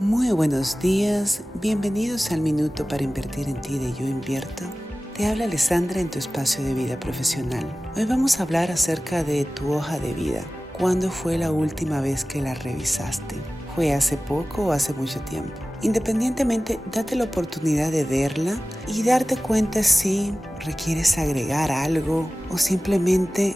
Muy buenos días, bienvenidos al Minuto para Invertir en Ti de Yo Invierto. Te habla Alessandra en tu espacio de vida profesional. Hoy vamos a hablar acerca de tu hoja de vida. ¿Cuándo fue la última vez que la revisaste? ¿Fue hace poco o hace mucho tiempo? Independientemente, date la oportunidad de verla y darte cuenta si requieres agregar algo o simplemente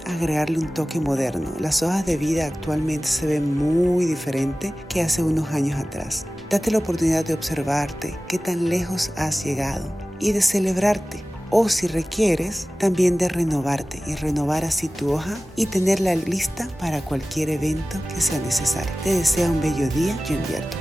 agregarle un toque moderno. Las hojas de vida actualmente se ven muy diferente que hace unos años atrás. Date la oportunidad de observarte qué tan lejos has llegado y de celebrarte. O si requieres, también de renovarte y renovar así tu hoja y tenerla lista para cualquier evento que sea necesario. Te deseo un bello día, yo invierto.